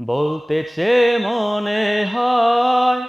বলতেছে মনে হয়,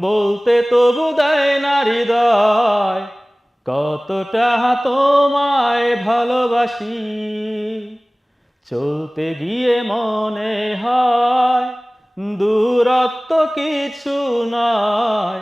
বলতে তবু দেয় না হৃদয়, কতটা তোমায় ভালোবাসি। চলতে গিয়ে মনে হয়, দূরত্ব কিছু নয়,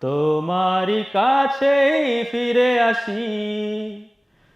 তোমারই কাছেই ফিরে আসি।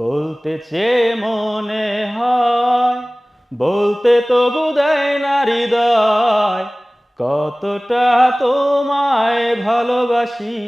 বলতে চেয়ে মনে হয়, বলতে তবু দেয় না হৃদয়, কতটা তোমায় ভালোবাসি।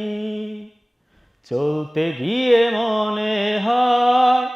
চলতে গিয়ে মনে হয়,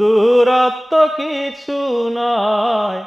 দূরত্ব কিছু নয়,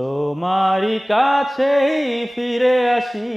তোমারই কাছেই ফিরে আসি।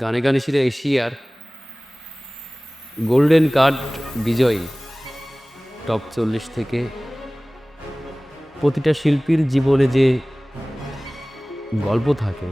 গানে গানে সেরা এশিয়ার গোল্ডেন কার্ড বিজয়ী। টপ চল্লিশ থেকে প্রতিটা শিল্পীর জীবনে যে গল্প থাকে,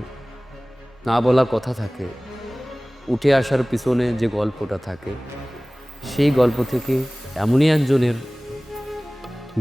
না বলা কথা থাকে, উঠে আসার পিছনে যে গল্পটা থাকে, সেই গল্প থেকে এমনই একজনের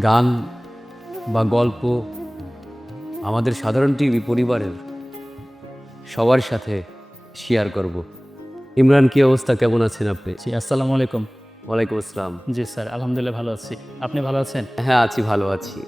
গান বা গল্প আমাদের সাধারণ টিভি পরিবারের সবার সাথে শেয়ার করব। ইমরান, কি অবস্থা? কেমন আছেন আপনি? আসসালামু আলাইকুম। ওয়ালাইকুম আসসালাম। জি স্যার আলহামদুলিল্লাহ ভালো আছি। আপনি ভালো আছেন? হ্যাঁ আছি ভালো আছি।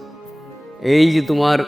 এই যে তোমার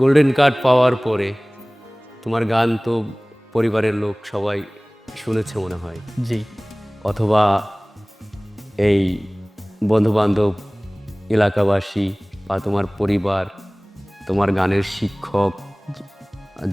গোল্ডেন কার্ড পাওয়ার পরে তোমার গান তো পরিবারের লোক সবাই শুনেছে মনে হয়। জি। অথবা এই বন্ধুবান্ধব এলাকাবাসী বা তোমার পরিবার তোমার গানের শিক্ষক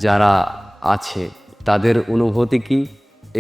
যারা আছে তাদের অনুভূতি কি?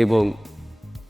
এবং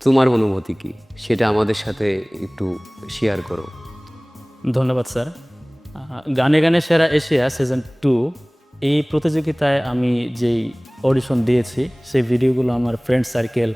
তোমার অনুভূতি কি? সেটা আমাদের সাথে একটু শেয়ার করো। ধন্যবাদ স্যার। গানে গানে সেরা এশিয়া সিজন টু এই প্রতিযোগিতায় আমি যেই অডিশন দিয়েছি সেই ভিডিওগুলো আমার ফ্রেন্ড সার্কেল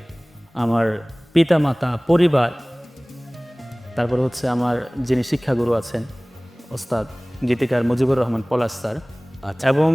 আমার পিতামাতা পরিবার তারপর হচ্ছে আমার যিনি শিক্ষাগুরু আছেন ওস্তাদ গীতিকার মুজিবুর রহমান পলাশ স্যার আচ্ছা। এবং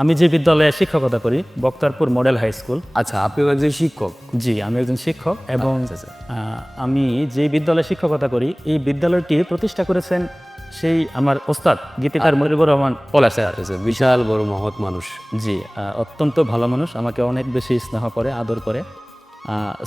আমি যে বিদ্যালয়ে শিক্ষকতা করি বক্তারপুর মডেল হাই স্কুল। আচ্ছা আপনি একজন শিক্ষক? জি আমি একজন শিক্ষক এবং আচ্ছা, আচ্ছা। আমি যে বিদ্যালয়ে শিক্ষকতা করি এই বিদ্যালয়টি প্রতিষ্ঠা করেছেন সেই আমার ওস্তাদ গীতিকার মুজিবুর রহমান। পলাশ স্যার আচ্ছা, বিশাল বড় মহৎ মানুষ। জি অত্যন্ত ভালো মানুষ আমাকে অনেক বেশি স্নেহ করে আদর করে।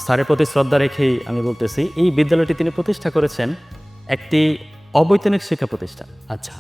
স্যারের প্রতি শ্রদ্ধা রেখেই আমি বলতেছি এই বিদ্যালয়টি তিনি প্রতিষ্ঠা করেছেন একটি অবৈতনিক শিক্ষা প্রতিষ্ঠান। আচ্ছা।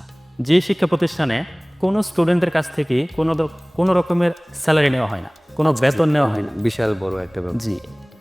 যে শিক্ষা প্রতিষ্ঠানে কোনো স্টুডেন্টের কাছ থেকে কোনো কোনো রকমের স্যালারি নেওয়া হয় না কোনো বেতন নেওয়া হয় না। বিশাল বড় একটা জি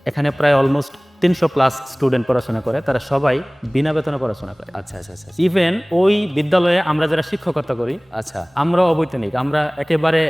এখানে প্রায় অলমোস্ট তিনশো প্লাস স্টুডেন্ট পড়াশোনা করে তারা সবাই বিনা বেতনে পড়াশোনা করে। আচ্ছা আচ্ছা আচ্ছা ইভেন ওই বিদ্যালয়ে আমরা যারা শিক্ষকতা করি আচ্ছা। আমরা অবৈতনিক আমরা একেবারে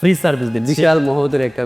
ফ্রি সার্ভিস দিই বিশাল মহতের একটা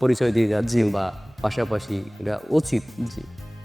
পরিচয় দিয়ে যাচ্ছি বা পাশাপাশি এটা উচিত। জি।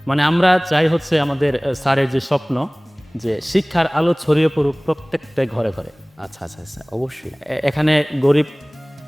মানে আমরা চাই হচ্ছে আমাদের স্যারের যে স্বপ্ন যে শিক্ষার আলো ছড়িয়ে পড়ুক প্রত্যেকটা ঘরে ঘরে। আচ্ছা আচ্ছা আচ্ছা অবশ্যই। এখানে গরিব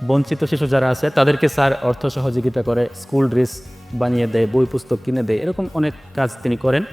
বঞ্চিত শিশু যারা আছে তাদেরকে স্যার অর্থ সহযোগিতা করে স্কুল ড্রেস বানিয়ে দেয় বই পুস্তক কিনে দেয় এরকম অনেক কাজ তিনি করেন।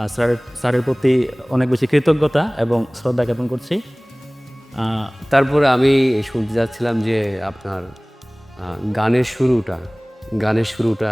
আর স্যারের স্যারের প্রতি অনেক বেশি কৃতজ্ঞতা এবং শ্রদ্ধা জ্ঞাপন করছি। তারপরে আমি শুনতে যাচ্ছিলাম যে আপনার গানের শুরুটা গানের শুরুটা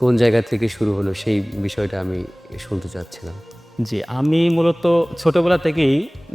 কোন জায়গা থেকে শুরু হলো সেই বিষয়টা আমি শুনতে চাচ্ছিলাম। জি আমি মূলত ছোটবেলা থেকেই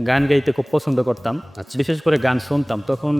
গান গাইতে খুব পছন্দ করতাম। বিশেষ করে গান শুনতাম। তখন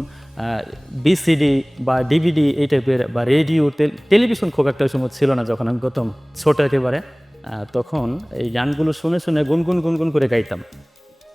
বিসিডি বা ডিভিডি এই টাইপের বা রেডিও টেলিভিশন খুব একটা সময় ছিল না যখন আমি প্রথম ছোট একেবারে। তখন এই গানগুলো শুনে শুনে গুনগুন গুনগুন করে গাইতাম।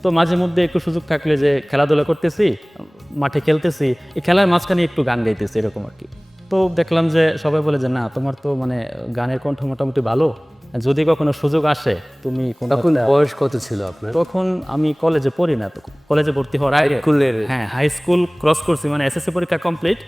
তো মাঝে মধ্যে একটু সুযোগ থাকলে যে খেলাধুলা করতেছি মাঠে খেলতেছি এই খেলার মাঝখানে একটু গান গাইতেছি এরকম আর কি। তো দেখলাম যে সবাই বলে যে না তোমার তো মানে গানের কণ্ঠ মোটামুটি ভালো। যদি কখনো সুযোগ আসে তুমি কোনো তখন বয়স কত ছিল আপনার? তখন আমি কলেজে পড়ি না কলেজে ভর্তি হওয়ার আগে স্কুলের হ্যাঁ হাই স্কুল ক্রস করছি মানে এসএসসি পরীক্ষা কমপ্লিট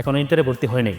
এখন ইন্টারে ভর্তি হয়নি।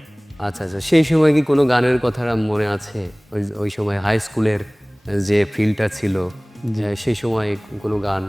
আচ্ছা আচ্ছা সেই সময় কি কোনো গানের কথা মনে আছে? ওই ওই সময় হাই স্কুলের যে ফিল্ডটা ছিল যে সেই সময় কোনো গান?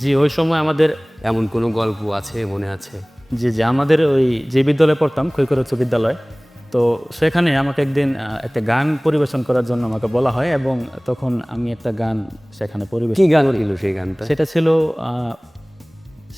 জি ওই সময় আমাদের এমন কোনো গল্প আছে মনে আছে? জি জি আমাদের ওই যে বিদ্যালয়ে পড়তাম কৈকর উচ্চ বিদ্যালয় তো সেখানে আমাকে একদিন একটা গান পরিবেশন করার জন্য আমাকে বলা হয় এবং তখন আমি একটা গান সেখানে পরিবেশন কি গান ছিল সেই গানটা? সেটা ছিল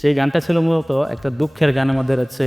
সেই গানটা ছিল মূলত একটা দুঃখের গান আমাদের হচ্ছে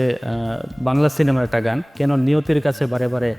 বাংলা সিনেমার একটা গান কেন নিয়তির কাছে বারে বারে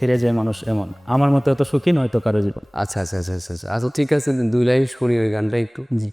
হেরে যায় মানুষ এমন। আমার মতো এত সুখী নয়তো কারও জীবন। আচ্ছা আচ্ছা আচ্ছা আচ্ছা আচ্ছা। আচ্ছা ঠিক আছে দুই লাইন শুনি ওই গানটা একটু। জি।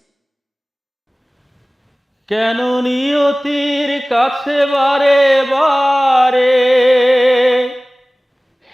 কেন নিয়তির কাছে বারে বারে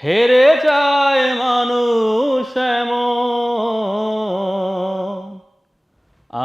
হেরে যায় মানুষ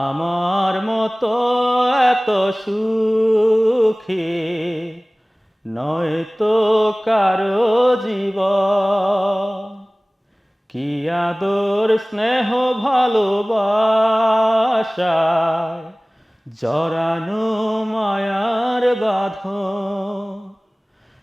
আমার মতো এত সুখী নয়তো কারও জীব কি আদর, স্নেহ, ভালোবাসায় জরানো মায়ার বাঁধন।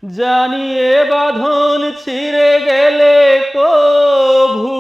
জানিয়ে বাঁধন ছিঁড়ে গেলে কভু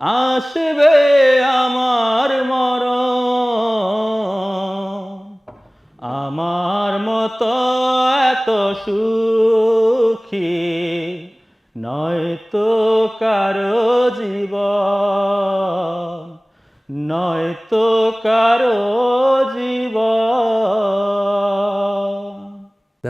আসবে আমার মর আমার মতো এত সুখী নয়তো কারও জীবন, নয়তো কারও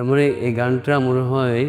তার মানে এই গানটা মনে হয়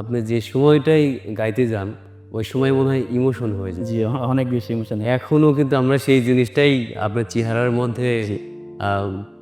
আপনি যে সময়টাই গাইতে যান ওই সময় মনে হয় ইমোশন হয়ে যায়। জি অনেক বেশি ইমোশন এখনও কিন্তু আমরা সেই জিনিসটাই আপনার চেহারার মধ্যে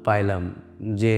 পাইলাম যে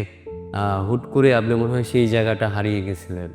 হুট করে আপনি মনে হয় সেই জায়গাটা হারিয়ে গেছিলেন।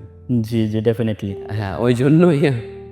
জি জি ডেফিনেটলি হ্যাঁ ওই জন্যই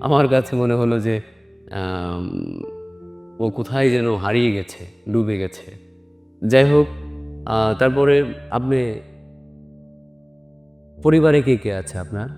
আমার কাছে মনে হলো যে ও কোথায় যেন হারিয়ে গেছে ডুবে গেছে। যাই হোক তারপরে আপনি পরিবারে কে কে আছে আপনার?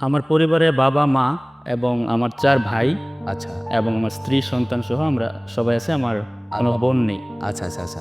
আমার পরিবারে বাবা মা এবং আমার চার ভাই আচ্ছা। এবং আমার স্ত্রী সন্তান সহ আমরা সবাই আছে আমার কোনো বোন নেই। আচ্ছা আচ্ছা আচ্ছা।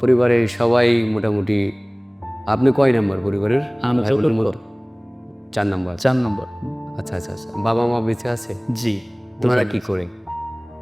পরিবারের সবাই মোটামুটি আপনি কয় নাম্বার পরিবারের? চার নম্বর। চার নম্বর। আচ্ছা আচ্ছা আচ্ছা। বাবা মা বেঁচে আছে? জি। তোমরা কি করে?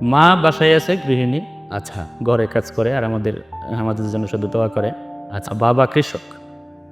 মা বাসায় আছে গৃহিণী। আচ্ছা। ঘরে কাজ করে আর আমাদের আমাদের জন্য শুধু দোয়া করে। আচ্ছা। বাবা কৃষক।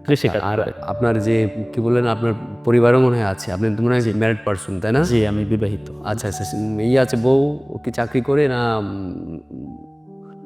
কৃষি কাজ আর আপনার যে কি বললেন আপনার পরিবারও মনে হয় আছে। আপনি তো মনে হয় ম্যারিড পার্সন তাই না? জি আমি বিবাহিত। আচ্ছা আচ্ছা এই আছে বউ ও কি চাকরি করে না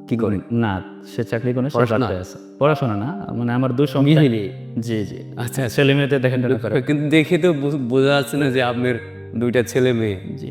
কি করে? না সে চাকরি করে পড়াশোনা? আছে। পড়াশোনা না মানে আমার দুই গৃহিণী? জি জি। আচ্ছা ছেলে মেয়েদের দেখেন কিন্তু দেখে তো বোঝা যাচ্ছে না যে আপনার দুইটা ছেলে মেয়ে। জি।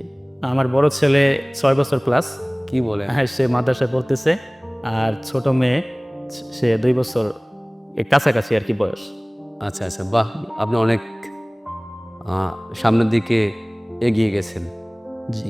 আমার বড় ছেলে ছয় বছর প্লাস কি বলে? হ্যাঁ সে মাদ্রাসায় পড়তেছে। আর ছোট মেয়ে সে দুই বছর এর কাছাকাছি আর কি বয়স। আচ্ছা আচ্ছা বাহ আপনি অনেক সামনের দিকে এগিয়ে গেছেন। জি।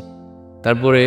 তারপরে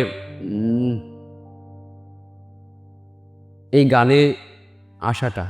এই গানে আসাটা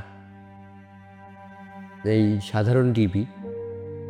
এই সাধারণ টিভি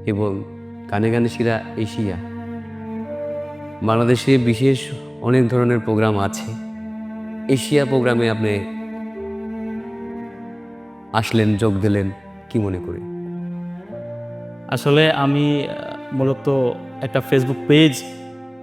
এবং গানে গানে সেরা এশিয়া। বাংলাদেশে বিশেষ অনেক ধরনের প্রোগ্রাম আছে। এশিয়া প্রোগ্রামে আপনি আসলেন, যোগ দিলেন, কি মনে করে? আসলে আমি মূলত একটা ফেসবুক পেজ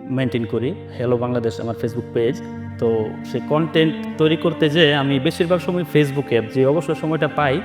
মেনটেন করি। হ্যালো বাংলাদেশ আমার ফেসবুক পেজ তো সে কন্টেন্ট তৈরি করতে যে আমি বেশিরভাগ সময় ফেসবুকে যে অবসর সময়টা পাই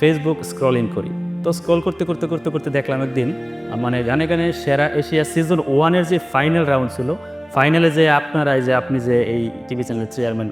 ফেসবুক স্ক্রলিং করি। তো স্ক্রল করতে করতে করতে করতে দেখলাম একদিন মানে গানে গানে সেরা এশিয়া সিজন ওয়ানের যে ফাইনাল রাউন্ড ছিল ফাইনালে যে আপনারা যে আপনি যে এই টিভি চ্যানেলের চেয়ারম্যান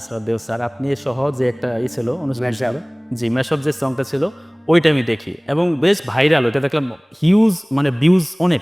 শ্রদ্ধেয় স্যার আপনি সহ যে একটা ই ছিল অনুষ্ঠান জি ম্যাশঅপ যে সংটা ছিল ওইটা আমি দেখি। এবং বেশ ভাইরাল ওইটা দেখলাম হিউজ মানে ভিউজ অনেক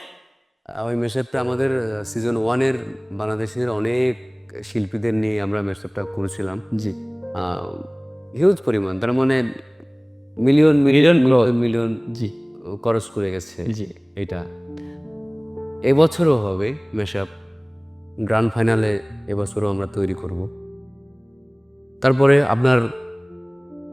ওই মেসেপটা আমাদের সিজন ওয়ানের বাংলাদেশের অনেক শিল্পীদের নিয়ে আমরা মেসেপটা করেছিলাম। জি। হিউজ পরিমাণ তার মানে মিলিয়ন মিলিয়ন মিলিয়ন জি। খরচ করে গেছে জি। এটা। এবছরও হবে মেশআপ গ্র্যান্ড ফাইনালে এবছরও আমরা তৈরি করব। তারপরে আপনার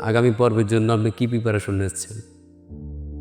আগামী পর্বের জন্য আপনি কী প্রিপারেশন নিচ্ছেন?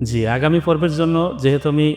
জি আগামী পর্বের জন্য যেহেতু আমি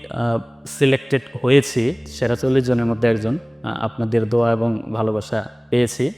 সিলেক্টেড হয়েছি সেরা চল্লিশ জনের মধ্যে একজন আপনাদের দোয়া এবং ভালোবাসা পেয়েছি।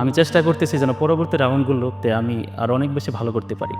আমি চেষ্টা করতেছি যেন পরবর্তী রাউন্ডগুলোতে আমি আরও অনেক বেশি ভালো করতে পারি।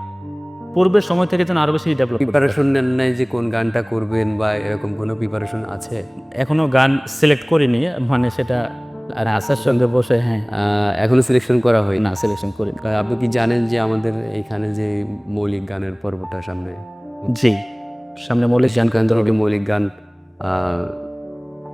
পূর্বের সময় থেকে যেন আরও বেশি ডেভেলপ প্রিপারেশন নেন নাই যে কোন গানটা করবেন বা এরকম কোনো প্রিপারেশন আছে? এখনও গান সিলেক্ট করিনি মানে সেটা আর আসার সঙ্গে বসে হ্যাঁ। এখনও সিলেকশন করা হয় না সিলেকশন করি আপনি কি জানেন যে আমাদের এখানে যে মৌলিক গানের পর্বটা সামনে? জি সামনে মৌলিক গান গান মৌলিক গান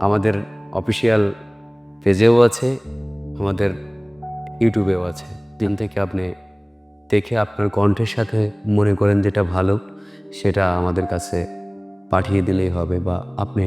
আমাদের অফিসিয়াল পেজেও আছে আমাদের ইউটিউবেও আছে। দিন থেকে আপনি দেখে আপনার কণ্ঠের সাথে মনে করেন যেটা ভালো সেটা আমাদের কাছে পাঠিয়ে দিলেই হবে বা আপনি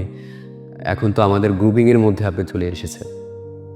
এখন তো আমাদের গ্রুপিংয়ের মধ্যে আপনি চলে এসেছেন।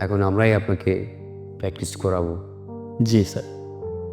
এখন আমরাই আপনাকে প্র্যাকটিস করাবো। জি স্যার।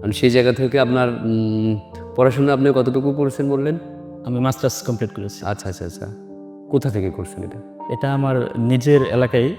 আর সেই জায়গা থেকে আপনার পড়াশোনা আপনি কতটুকু পড়েছেন বললেন? আমি মাস্টার্স কমপ্লিট করেছি। আচ্ছা আচ্ছা আচ্ছা। কোথা থেকে করছেন এটা? এটা আমার নিজের এলাকায়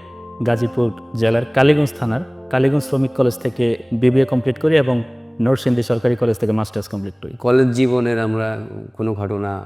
গাজীপুর জেলার কালীগঞ্জ থানার কালীগঞ্জ শ্রমিক কলেজ থেকে বিবিএ কমপ্লিট করি এবং নরসিংদী সরকারি কলেজ থেকে মাস্টার্স কমপ্লিট করি। কলেজ জীবনের আমরা কোনো ঘটনা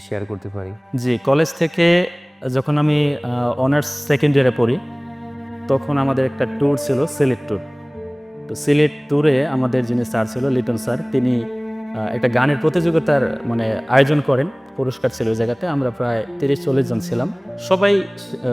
শেয়ার করতে পারি। জি কলেজ থেকে যখন আমি অনার্স সেকেন্ড ইয়ারে পড়ি তখন আমাদের একটা ট্যুর ছিল সিলেট ট্যুর তো সিলেট ট্যুরে আমাদের যিনি স্যার ছিল লিটন স্যার তিনি একটা গানের প্রতিযোগিতার মানে আয়োজন করেন। পুরস্কার ছিল ওই জায়গাতে। আমরা প্রায় তিরিশ চল্লিশ জন ছিলাম। সবাই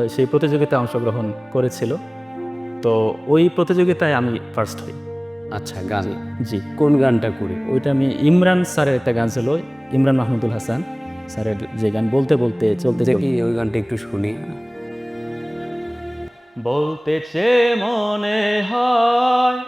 সেই প্রতিযোগিতায় অংশগ্রহণ করেছিল। তো ওই প্রতিযোগিতায় আমি ফার্স্ট হই। আচ্ছা গান। জি। কোন গানটা করি? ওইটা আমি ইমরান স্যারের একটা গান ছিল ইমরান মাহমুদুল হাসান স্যারের যে গান বলতে বলতে চলতে ওই গানটা একটু শুনি। বলতেছে মনে হয়,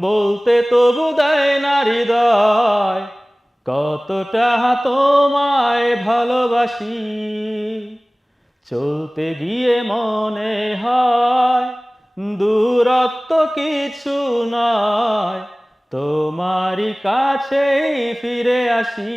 বলতে তবু দেয় না হৃদয়, কতটা তোমায় ভালোবাসি। চলতে গিয়ে মনে হয়, দূরত্ব কিছু নয়, তোমারই কাছেই ফিরে আসি।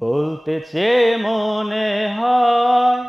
বলতে চেয়ে মনে হয়,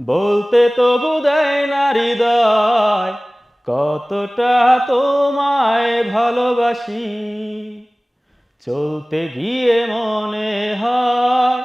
বলতে তবু দেয় না হৃদয়, কতটা তোমায় ভালোবাসি। চলতে গিয়ে মনে হয়,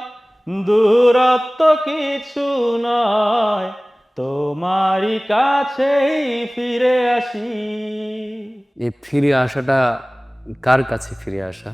দূরত্ব কিছু নয়, তোমারই কাছেই ফিরে আসি। এই ফিরে আসাটা কার কাছে ফিরে আসা?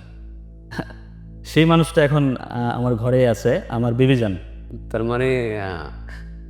সেই মানুষটা এখন আমার ঘরে আছে আমার বিবিজান। তার মানে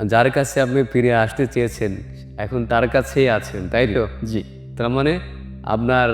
যার কাছে আপনি ফিরে আসতে চেয়েছেন এখন তার কাছেই আছেন তাই তো? জি। তার মানে আপনার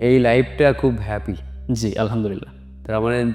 এই লাইফটা খুব হ্যাপি জি আলহামদুলিল্লাহ। তার মানে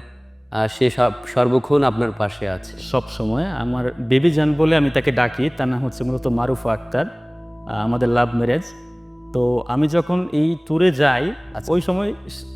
সে সব- সর্বক্ষণ আপনার পাশে আছে। সব সময় আমার বেবি জান বলে আমি তাকে ডাকি তার নাম হচ্ছে মূলত মারুফা আক্তার আমাদের লাভ ম্যারেজ তো আমি যখন এই ট্যুরে যাই ওই সময়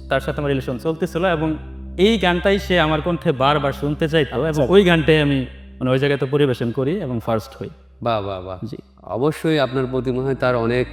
তার সাথে আমার রিলেশন চলতেছিল এবং এই গানটাই সে আমার কণ্ঠে বারবার শুনতে চাইতো এবং ওই গানটাই আমি মানে ওই জায়গাতে পরিবেশন করি এবং ফার্স্ট হই। বা বাহ বাহ। জি। অবশ্যই আপনার প্রতি মনে হয় তার অনেক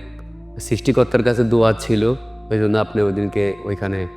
সৃষ্টিকর্তার কাছে দোয়া ছিল ওই জন্য আপনি ওইদিনকে ওইখানে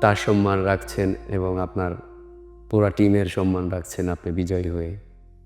তার সম্মান রাখছেন এবং আপনার পুরা টিমের সম্মান রাখছেন আপনি বিজয়ী হয়ে।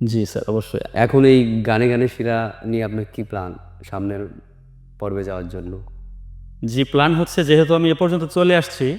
জি স্যার অবশ্যই। এখন এই গানে গানে ফিরা নিয়ে আপনার কি প্ল্যান সামনের পর্বে যাওয়ার জন্য। জি প্ল্যান হচ্ছে যেহেতু আমি এ পর্যন্ত চলে আসছি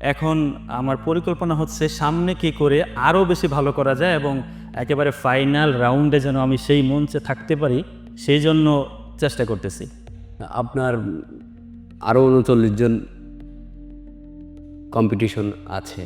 এখন আমার পরিকল্পনা হচ্ছে সামনে কি করে আরও বেশি ভালো করা যায় এবং একেবারে ফাইনাল রাউন্ডে যেন আমি সেই মঞ্চে থাকতে পারি সেই জন্য চেষ্টা করতেছি। আপনার আরও উনচল্লিশ জন কম্পিটিশন আছে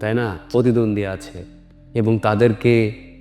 তাই না? প্রতিদ্বন্দ্বী আছে এবং তাদেরকে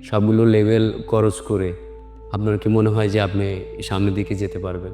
সবগুলো লেভেল খরচ করে আপনার কি মনে হয় যে আপনি সামনের দিকে যেতে পারবেন?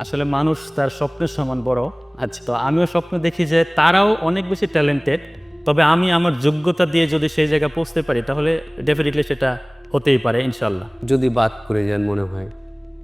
আসলে মানুষ তার স্বপ্নের সমান বড়। আচ্ছা তো আমিও স্বপ্ন দেখি যে তারাও অনেক বেশি ট্যালেন্টেড তবে আমি আমার যোগ্যতা দিয়ে যদি সেই জায়গায় পৌঁছতে পারি তাহলে ডেফিনেটলি সেটা হতেই পারে ইনশাল্লাহ যদি বাদ করে যান মনে হয়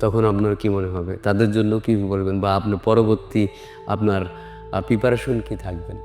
তখন আপনার কি মনে হবে? তাদের জন্য কি বলবেন বা আপনার পরবর্তী আপনার প্রিপারেশন কি থাকবেন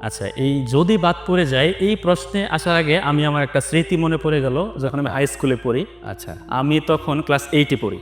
আচ্ছা এই যদি বাদ পড়ে যায় এই প্রশ্নে আসার আগে আমি আমার একটা স্মৃতি মনে পড়ে গেল যখন আমি হাই স্কুলে পড়ি। আচ্ছা। আমি তখন ক্লাস এইটে পড়ি।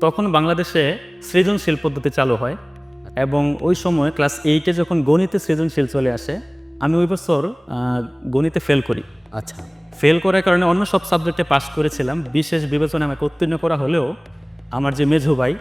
তখন বাংলাদেশে সৃজনশীল পদ্ধতি চালু হয় এবং ওই সময় ক্লাস এইটে যখন গণিতে সৃজনশীল চলে আসে আমি ওই বছর গণিতে ফেল করি। আচ্ছা। ফেল করার কারণে অন্য সব সাবজেক্টে পাশ করেছিলাম। বিশেষ বিবেচনা আমাকে উত্তীর্ণ করা হলেও আমার যে মেঝো ভাই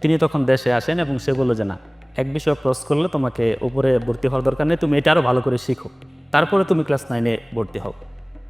তিনি তখন দেশে আসেন এবং সে বলল যে না এক বিষয় ক্রস করলে তোমাকে উপরে ভর্তি হওয়ার দরকার নেই তুমি এটা আরও ভালো করে শিখো। তারপরে তুমি ক্লাস নাইনে ভর্তি হও।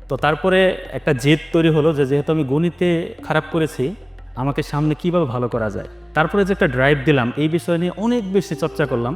তো তারপরে একটা জেদ তৈরি হলো যে যেহেতু আমি গণিতে খারাপ করেছি আমাকে সামনে কীভাবে ভালো করা যায়। তারপরে যে একটা ড্রাইভ দিলাম এই বিষয় নিয়ে অনেক বেশি চর্চা করলাম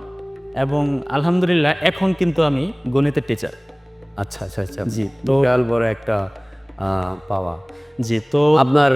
এবং আলহামদুলিল্লাহ এখন কিন্তু আমি গণিতের টিচার আচ্ছা আচ্ছা আচ্ছা। জি, তো বিশাল বড় একটা পাওয়া। জি তো আপনার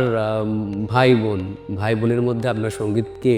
ভাই বোন ভাই বোনের মধ্যে আপনার সঙ্গীতকে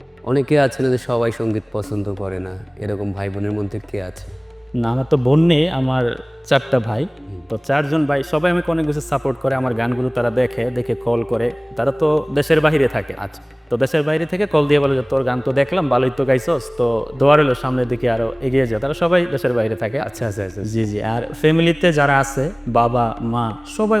অনেকে আছে না যে সবাই সংগীত পছন্দ করে না। এরকম ভাই বোনের মধ্যে কে আছে? না আমার তো বোন নেই আমার চারটা ভাই। তো চারজন ভাই সবাই আমাকে অনেক বেশি সাপোর্ট করে আমার গানগুলো তারা দেখে দেখে কল করে। তারা তো দেশের বাইরে থাকে। আচ্ছা। তো দেশের বাইরে থেকে কল দিয়ে বলে যে তোর গান তো দেখলাম ভালোই তো গাইছস। তো দোয়ার হলো সামনের দিকে আরও এগিয়ে যায় তারা সবাই দেশের বাইরে থাকে। আচ্ছা আচ্ছা আচ্ছা জি জি। আর ফ্যামিলিতে যারা আছে বাবা মা সবাই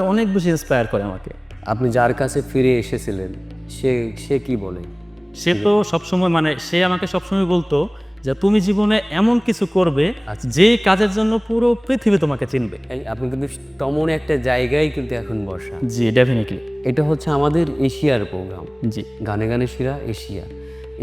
অনেক বেশি ইন্সপায়ার করে আমাকে। আপনি যার কাছে ফিরে এসেছিলেন সে সে কি বলে? সে তো সবসময় মানে সে আমাকে সবসময় বলতো যে তুমি জীবনে এমন কিছু করবে যে কাজের জন্য পুরো পৃথিবী তোমাকে চিনবে। আপনি কিন্তু তেমন একটা জায়গায় কিন্তু এখন বসা। জি ডেফিনেটলি এটা হচ্ছে আমাদের এশিয়ার প্রোগ্রাম জি। গানে গানে সেরা এশিয়া।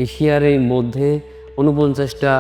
এশিয়ার এই মধ্যে উনপঞ্চাশটা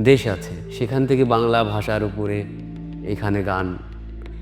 দেশ আছে। সেখান থেকে বাংলা ভাষার উপরে এখানে গান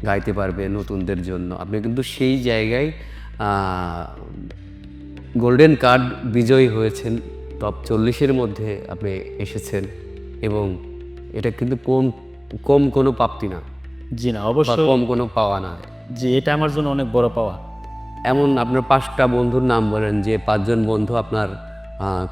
গাইতে পারবে নতুনদের জন্য। আপনি কিন্তু সেই জায়গায় গোল্ডেন কার্ড বিজয়ী হয়েছেন। টপ চল্লিশের মধ্যে আপনি এসেছেন এবং এটা কিন্তু কম কম কোনো প্রাপ্তি না। জি না বা অবশ্য কম কোনো পাওয়া না। জি এটা আমার জন্য অনেক বড় পাওয়া। এমন আপনার পাঁচটা বন্ধুর নাম বলেন যে পাঁচজন বন্ধু আপনার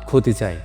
ক্ষতি চায়।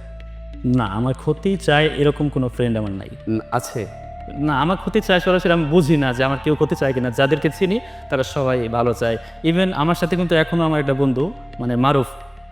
না আমার ক্ষতি চাই এরকম কোনো ফ্রেন্ড আমার নাই। আছে? না আমার ক্ষতি চাই সরাসরি আমি বুঝি না যে আমার কেউ ক্ষতি চায় কিনা। যাদেরকে চিনি তারা সবাই ভালো চায়। ইভেন আমার সাথে কিন্তু এখনও আমার একটা বন্ধু মানে মারুফ।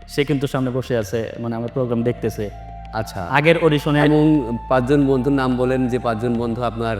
সে কিন্তু সামনে বসে আছে মানে আমার প্রোগ্রাম দেখতেছে। আচ্ছা। আগের অডিশনে এবং পাঁচজন বন্ধুর নাম বলেন যে পাঁচজন বন্ধু আপনার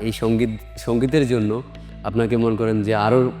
এই সংগীত সঙ্গীতের জন্য আপনাকে মনে করেন যে আরও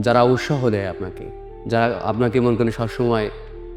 যারা উৎসাহ দেয় আপনাকে যারা আপনাকে মনে করেন সবসময়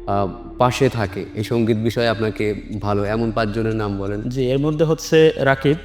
আহ, পাশে থাকে এই সংগীত বিষয়ে আপনাকে ভালো এমন পাঁচজনের নাম বলেন। যে এর মধ্যে হচ্ছে রাকিব।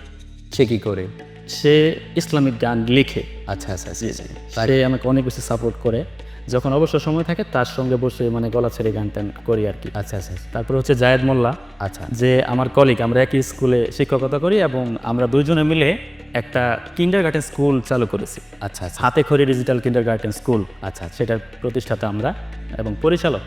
সে কি করে? সে ইসলামিক গান লিখে। আচ্ছা আচ্ছা আচ্ছা, আচ্ছা। সে আমাকে অনেক বেশি সাপোর্ট করে। যখন অবসর সময় থাকে তার সঙ্গে বসে মানে গলা ছেড়ে গান টান করি আর কি। আচ্ছা আচ্ছা আচ্ছা, তারপর হচ্ছে জায়েদ মোল্লা আচ্ছা। যে আমার কলিগ আমরা একই স্কুলে শিক্ষকতা করি এবং আমরা দুইজনে মিলে একটা কিন্ডার গার্ডেন স্কুল চালু করেছি। আচ্ছা আচ্ছা। হাতে খড়ি ডিজিটাল কিন্ডার গার্ডেন স্কুল আচ্ছা। সেটার প্রতিষ্ঠাতা আমরা এবং পরিচালক।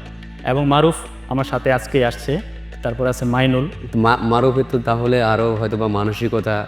এবং মারুফ আমার সাথে আজকেই আসছে তারপর আছে মাইনুল। মা- মারুফের তো তাহলে আরও হয়তো বা মানসিকতা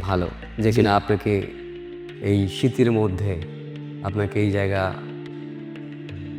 ভালো। যে কিনা আপনাকে এই শীতের মধ্যে আপনাকে এই জায়গা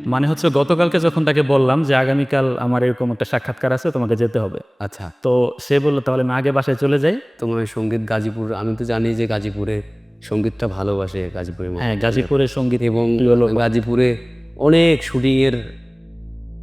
মানে হচ্ছে গতকালকে যখন তাকে বললাম যে আগামীকাল আমার এরকম একটা সাক্ষাৎকার আছে তোমাকে যেতে হবে। আচ্ছা। তো সে বলল তাহলে আমি আগে বাসায় চলে যাই। তোমার সংগীত গাজীপুর আমি তো জানি যে গাজীপুরে সঙ্গীতটা ভালোবাসে গাজীপুরের মানুষ। হ্যাঁ গাজীপুরের সংগীত এবং গাজীপুরে অনেক শুটিংয়ের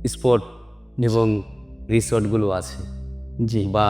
স্পট এবং রিসর্টগুলো আছে। জি। বা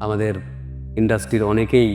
আমাদের ইন্ডাস্ট্রির অনেকেই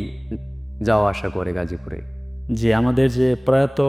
যাওয়া আসা করে গাজীপুরে। জি আমাদের যে প্রয়াত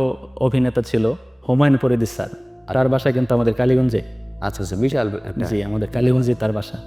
অভিনেতা ছিল হুমায়ুন ফরিদি স্যার তার বাসা কিন্তু আমাদের কালীগঞ্জে। আচ্ছা আচ্ছা বিশাল জি আমাদের কালীগঞ্জে তার বাসা।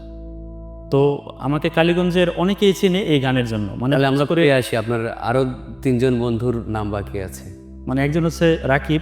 তো আমাকে কালীগঞ্জের অনেকেই চিনে এই গানের জন্য। মানে আমরা করে আসি আপনার আরও তিনজন বন্ধুর নাম বাকি আছে। মানে একজন হচ্ছে রাকিব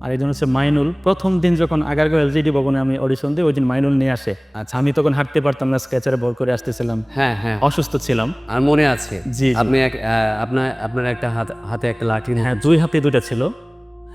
আর একজন হচ্ছে মাইনুল। প্রথম দিন যখন আগারগাঁও এলজিডি ভবনে আমি অডিশন দিই ওই দিন মাইনুল নিয়ে আসে। আচ্ছা। আমি তখন হাঁটতে পারতাম না স্কেচারে ভর করে আসতেছিলাম। হ্যাঁ হ্যাঁ। অসুস্থ ছিলাম। আর মনে আছে? জি। আপনি এক আপনার আপনার একটা হাত হাতে একটা লাঠি হ্যাঁ দুই হাতে দুইটা ছিল।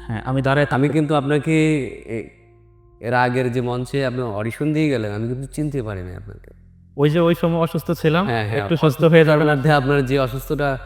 হ্যাঁ আমি দাঁড়ায় আমি কিন্তু আপনাকে এর আগের যে মঞ্চে আপনি অডিশন দিয়ে গেলেন আমি কিন্তু চিনতে পারিনি আপনাকে। ওই যে ওই সময় অসুস্থ ছিলাম হ্যাঁ, হ্যাঁ। একটু সুস্থ হয়ে যাবেন আপনার যে অসুস্থতা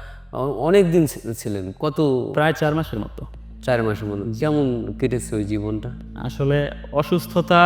অনেক দিন ছিলেন কত প্রায় চার মাসের মতো। চার মাসের মতো কেমন কেটেছে ওই জীবনটা? আসলে অসুস্থতা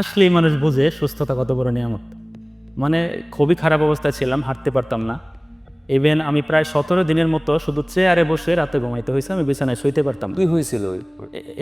আসলেই মানুষ বুঝে সুস্থতা কত বড় নিয়ামত। মানে খুবই খারাপ অবস্থায় ছিলাম হাঁটতে পারতাম না। ইভেন আমি প্রায় সতেরো দিনের মতো শুধু চেয়ারে বসে রাতে ঘুমাইতে হয়েছে আমি বিছানায় শুইতে পারতাম। তুই হয়েছিল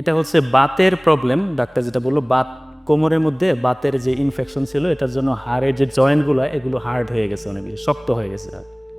এটা হচ্ছে বাতের প্রবলেম ডাক্তার যেটা বলল বাত কোমরের মধ্যে বাতের যে ইনফেকশন ছিল এটার জন্য হাড়ের যে জয়েন্টগুলো এগুলো হার্ড হয়ে গেছে অনেক শক্ত হয়ে গেছে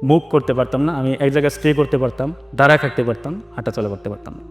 মুভ করতে পারতাম না আমি এক জায়গায় স্টে করতে পারতাম দাঁড়ায় থাকতে পারতাম হাঁটা চলা করতে পারতাম না।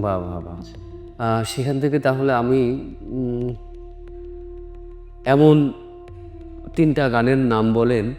বাহ বাহ বাহ। সেখান থেকে তাহলে আমি এমন তিনটা গানের নাম বলেন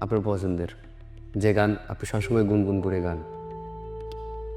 আপনার পছন্দের। যে গান আপনি সবসময় গুনগুন করে গান।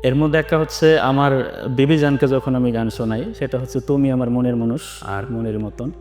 এর মধ্যে একটা হচ্ছে আমার বিবি জানকে যখন আমি গান শোনাই সেটা হচ্ছে তুমি আমার মনের মানুষ আর? মনের মতন।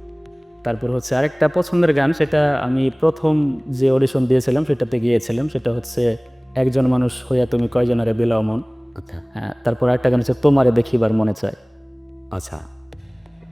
তারপর হচ্ছে আরেকটা পছন্দের গান সেটা আমি প্রথম যে অডিশন দিয়েছিলাম সেটাতে গিয়েছিলাম সেটা হচ্ছে একজন মানুষ হইয়া তুমি কয়জনারে বিলাও মন আচ্ছা। হ্যাঁ তারপর একটা গান হচ্ছে তোমারে দেখিবার মনে চায়। আচ্ছা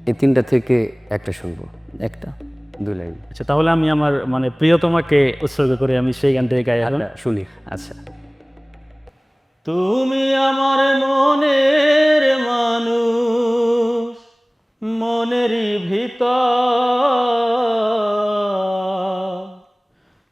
এই তিনটা থেকে একটা শুনব। একটা। দুই লাইন। আচ্ছা তাহলে আমি আমার মানে প্রিয়তমাকে উৎসর্গ করে আমি সেই গান থেকে গাই এখন। শুনি। আচ্ছা। তুমি আমার মনের মানুষ। ভিতর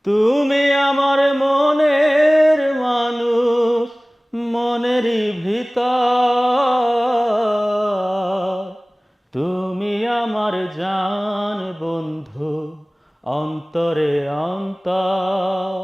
তুমি আমার মনের মানুষ, মনেরই ভিতর। তুমি আমার জান বন্ধু, অন্তরে অন্তর।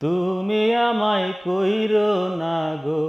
তুমি আমায় কইর না গো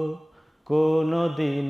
কোনো দিন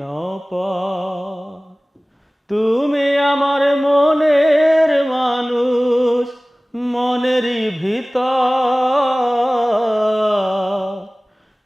তুমি আমার মনের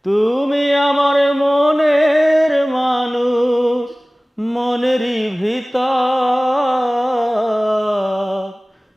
তুমি আমার মনের মানুষ, মনেরই ভিতর।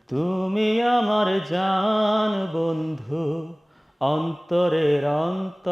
তুমি আমার জান বন্ধু, অন্তরের অন্ত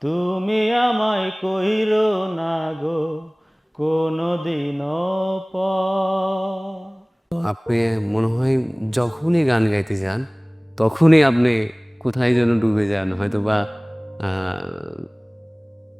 তুমি আমায় কইর না গো কোনো দিন পর। আপনি মনে হয় যখনই গান গাইতে যান তখনই আপনি কোথায় যেন ডুবে যান হয়তো বা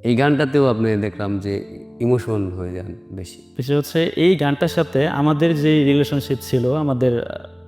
এই গানটাতেও আপনি দেখলাম যে ইমোশন হয়ে যান বেশি বিষয় হচ্ছে এই গানটার সাথে আমাদের যে রিলেশনশিপ ছিল, আমাদের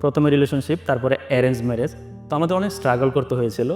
প্রথমে রিলেশনশিপ তারপরে অ্যারেঞ্জ ম্যারেজ তো আমাদের অনেক স্ট্রাগল করতে হয়েছিল।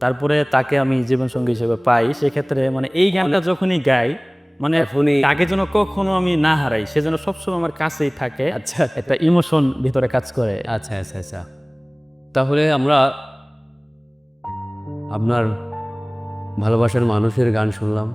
তারপরে তাকে আমি জীবনসঙ্গী হিসেবে পাই, সেক্ষেত্রে মানে এই গানটা যখনই গাই মানে তাকে যেন কখনো আমি না হারাই সে যেন সবসময় আমার কাছেই থাকে। আচ্ছা একটা ইমোশন ভিতরে কাজ করে। আচ্ছা আচ্ছা আচ্ছা। তাহলে আমরা আপনার ভালোবাসার মানুষের গান শুনলাম।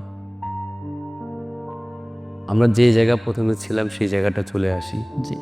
আমরা যে জায়গা প্রথমে ছিলাম সেই জায়গাটা চলে আসি। জি।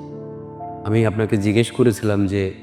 আমি আপনাকে জিজ্ঞেস করেছিলাম যে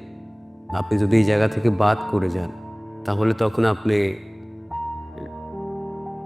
আপনি যদি এই জায়গা থেকে বাদ করে যান তাহলে তখন আপনি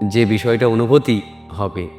যে বিষয়টা অনুভূতি হবে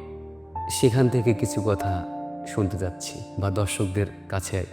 সেখান থেকে কিছু কথা শুনতে যাচ্ছি বা দর্শকদের কাছে।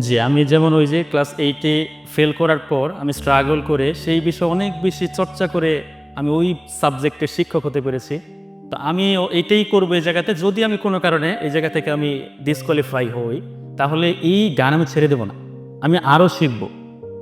জি আমি যেমন ওই যে ক্লাস এইটে ফেল করার পর আমি স্ট্রাগল করে সেই বিষয়ে অনেক বেশি চর্চা করে আমি ওই সাবজেক্টের শিক্ষক হতে পেরেছি। তো আমি এটাই করব এই জায়গাতে যদি আমি কোনো কারণে এই জায়গা থেকে আমি ডিসকোয়ালিফাই হই তাহলে এই গান আমি ছেড়ে দেবো না। আমি আরও শিখব।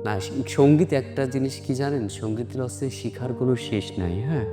না সংগীত একটা জিনিস কি জানেন? সঙ্গীতের হচ্ছে শিখার কোনো শেষ নাই হ্যাঁ?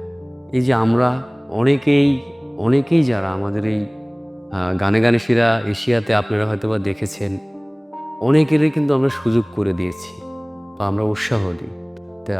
এই যে আমরা অনেকেই অনেকেই যারা আমাদের এই গানে গানে সেরা এশিয়াতে আপনারা হয়তো বা দেখেছেন, অনেকেরই কিন্তু আমরা সুযোগ করে দিয়েছি বা আমরা উৎসাহ দিই। তো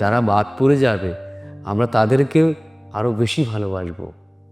যারা বাদ পড়ে যাবে, আমরা তাদেরকে আরও বেশি ভালোবাসবো,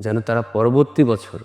যেন তারা পরবর্তী বছর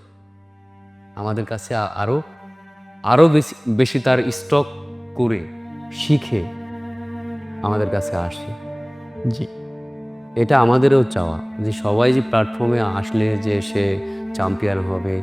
আমাদের কাছে আরও আরও বেশি বেশি তার স্টক করে শিখে আমাদের কাছে আসে। জি। এটা আমাদেরও চাওয়া যে সবাই যে প্ল্যাটফর্মে আসলে যে সে চ্যাম্পিয়ন হবে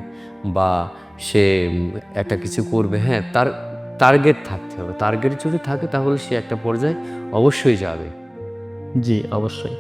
বা সে একটা কিছু করবে হ্যাঁ তার টার্গেট থাকতে হবে। টার্গেট যদি থাকে তাহলে সে একটা পর্যায়ে অবশ্যই যাবে। জি অবশ্যই।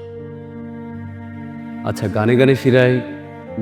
আচ্ছা গানে গানে ফিরায়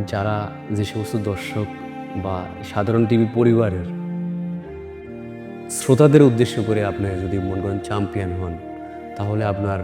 যারা যে সমস্ত দর্শক বা সাধারণ টিভি পরিবারের শ্রোতাদের উদ্দেশ্য করে আপনি যদি মনে করেন চ্যাম্পিয়ন হন তাহলে আপনার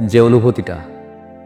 যে অনুভূতিটা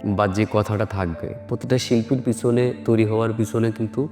বা যে কথাটা থাকবে। প্রতিটা শিল্পীর পিছনে তৈরি হওয়ার পিছনে কিন্তু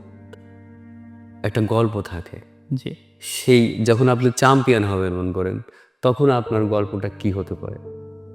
একটা গল্প থাকে। জি। সেই যখন আপনি চ্যাম্পিয়ন হবেন মনে করেন তখন আপনার গল্পটা কি হতে পারে?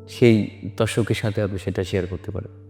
সেই দর্শকের সাথে আপনি সেটা শেয়ার করতে পারেন।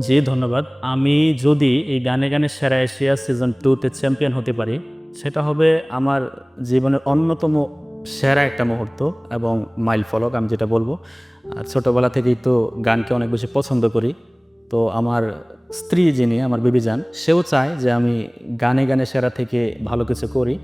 জি ধন্যবাদ। আমি যদি এই গানে গানে সেরা এশিয়া সিজন টুতে চ্যাম্পিয়ন হতে পারি সেটা হবে আমার জীবনের অন্যতম সেরা একটা মুহূর্ত এবং মাইল ফলক আমি যেটা বলব আর ছোটোবেলা থেকেই তো গানকে অনেক বেশি পছন্দ করি। তো আমার স্ত্রী যিনি, আমার বিবি যান সেও চায় যে আমি গানে গানে সেরা থেকে ভালো কিছু করি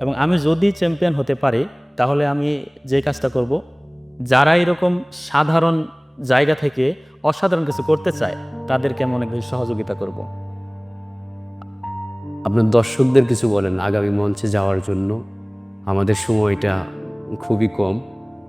এবং আমি যদি চ্যাম্পিয়ন হতে পারি, তাহলে আমি যে কাজটা করব, যারা এরকম সাধারণ জায়গা থেকে অসাধারণ কিছু করতে চায়, তাদেরকে আমি অনেক বেশি সহযোগিতা করব। আপনার দর্শকদের কিছু বলেন, আগামী মঞ্চে যাওয়ার জন্য। আমাদের সময়টা খুবই কম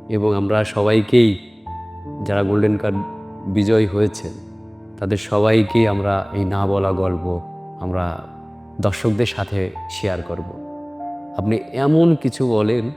এবং আমরা সবাইকেই যারা গোল্ডেন কার্ড বিজয় হয়েছেন, তাদের সবাইকে আমরা এই না বলা গল্প আমরা দর্শকদের সাথে শেয়ার করব। আপনি এমন কিছু বলেন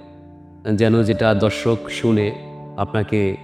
যেন যেটা দর্শক শুনে আপনাকে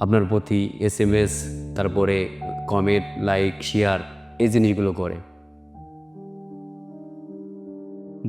আপনার প্রতি এস এম এস তারপরে কমেন্ট লাইক শেয়ার এই জিনিসগুলো করে।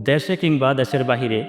দেশে কিংবা দেশের বাহিরে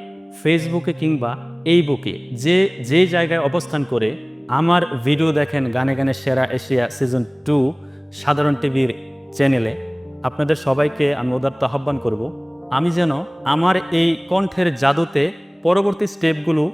ফেসবুকে কিংবা এই বুকে যে যে জায়গায় অবস্থান করে আমার ভিডিও দেখেন গানে গানে সেরা এশিয়া সিজন টু সাধারণ টিভির চ্যানেলে আপনাদের সবাইকে আমি উদার্ত আহ্বান করব। আমি যেন আমার এই কণ্ঠের জাদুতে পরবর্তী স্টেপগুলো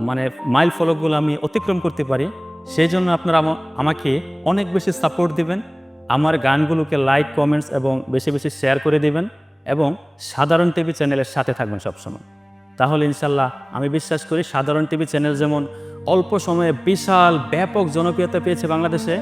মানে মাইল ফলকগুলো আমি অতিক্রম করতে পারি। সেই জন্য আপনারা আমা- আমাকে অনেক বেশি সাপোর্ট দিবেন। আমার গানগুলোকে লাইক কমেন্টস এবং বেশি বেশি শেয়ার করে দিবেন এবং সাধারণ টিভি চ্যানেলের সাথে থাকবেন সবসময়। তাহলে ইনশাল্লাহ আমি বিশ্বাস করি সাধারণ টিভি চ্যানেল যেমন অল্প সময়ে বিশাল ব্যাপক জনপ্রিয়তা পেয়েছে বাংলাদেশে।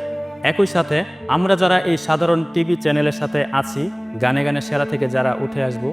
একই সাথে আমরা যারা এই সাধারণ টিভি চ্যানেলের সাথে আছি, গানে গানে সেরা থেকে যারা উঠে আসব,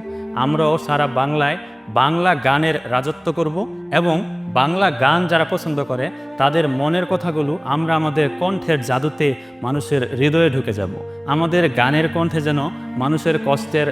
আমরাও সারা বাংলায় বাংলা গানের রাজত্ব করব এবং বাংলা গান যারা পছন্দ করে, তাদের মনের কথাগুলো আমরা আমাদের কণ্ঠের জাদুতে মানুষের হৃদয়ে ঢুকে যাব। আমাদের গানের কণ্ঠে যেন মানুষের কষ্টের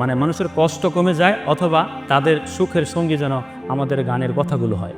মানে মানুষের কষ্ট কমে যায় অথবা তাদের সুখের সঙ্গী যেন আমাদের গানের কথাগুলো হয়।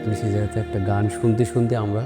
তাহলে সেই একটা গান শুনতে শুনতে আমরা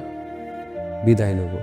বিদায় নেব।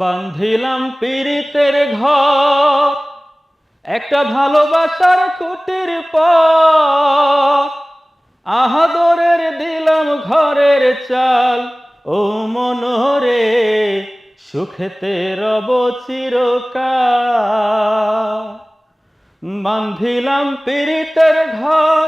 বান্ধিলাম পীড়িতের ঘর, একটা ভালোবাসার কুটির পর আহাদরের দিলাম ঘরের চাল, ও মনোরে সুখেতে রব চিরকাল। বান্ধিলাম পীড়িতের ঘর,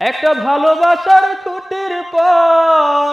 একটা ভালোবাসার কুটির পর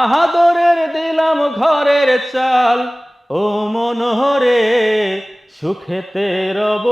আহাদরের দিলাম ঘরের চাল। ও মনোহরে সুখেতে রব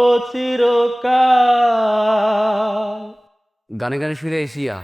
গানে গানে ফিরে এসিয়া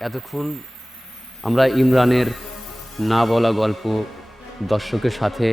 এতক্ষণ আমরা ইমরানের না বলা গল্প দর্শকের সাথে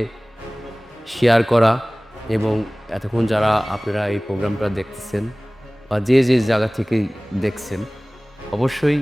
শেয়ার করা এবং এতক্ষণ যারা আপনারা এই প্রোগ্রামটা দেখতেছেন বা যে যে জায়গা থেকে দেখছেন, অবশ্যই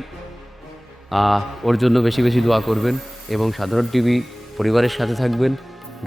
ওর জন্য বেশি বেশি দোয়া করবেন এবং সাধারণ টিভি পরিবারের সাথে থাকবেন,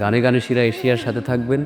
গানে গানে শিরা এশিয়ার সাথে থাকবেন।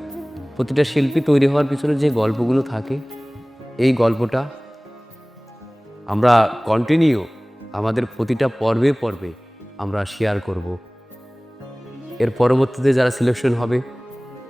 প্রতিটা শিল্পী তৈরি হওয়ার পিছনে যে গল্পগুলো থাকে, এই গল্পটা আমরা কন্টিনিউ আমাদের প্রতিটা পর্বে পর্বে আমরা শেয়ার করব। এর পরবর্তীতে যারা সিলেকশন হবে,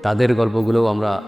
তাদের গল্পগুলোও আমরা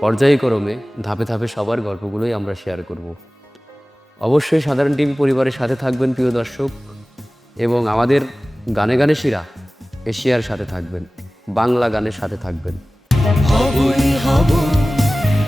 পর্যায়ক্রমে ধাপে ধাপে সবার গল্পগুলোই আমরা শেয়ার করব। অবশ্যই সাধারণ টিভি পরিবারের সাথে থাকবেন প্রিয় দর্শক, এবং আমাদের গানে গানে শিরা এশিয়ার সাথে থাকবেন, বাংলা গানের সাথে থাকবেন। হব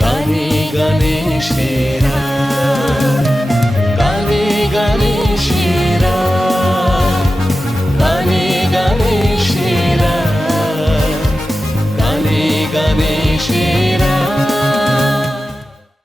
গানে গানে সেরা।